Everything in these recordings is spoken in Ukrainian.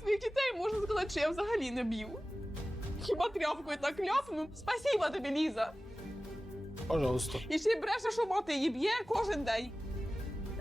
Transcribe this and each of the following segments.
своїх дітей, можна сказати, що я взагалі не б'ю. Хіба тряпкою так ляпну? Спасіба тобі, Ліза. Пожалуйста. І ще й бреше, що мати її б'є кожен день.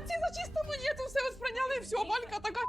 Ці за монету все сприйняли, і все, малька така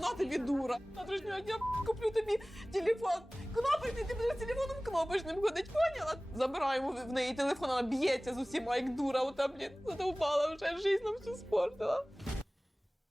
на тобі дура. Завтрашнього дня куплю тобі телефон. Кнопочний, ти будеш телефоном кнопочним ходить, поняла? Забираємо в неї телефон, вона б'ється з усіма, як дура, ота, блін, задовбала вже, жизнь нам всю спортила.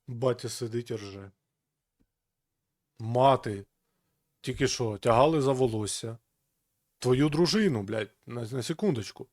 Батя сидить і рже. Мати. Тільки що, тягали за волосся. Твою дружину, блядь, на, на секундочку.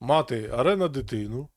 Мати аре на дитину.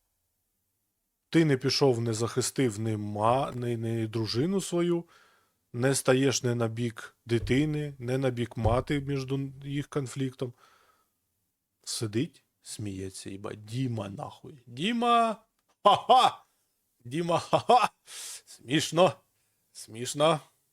Ти не пішов, не захистив ні, ма, ні, ні дружину свою, не стаєш не на бік дитини, не на бік мати між їх конфліктом. Сидить, сміється, їбать. Діма, нахуй. Діма! Ха-ха! Діма, ха-ха! Смішно. Смішно.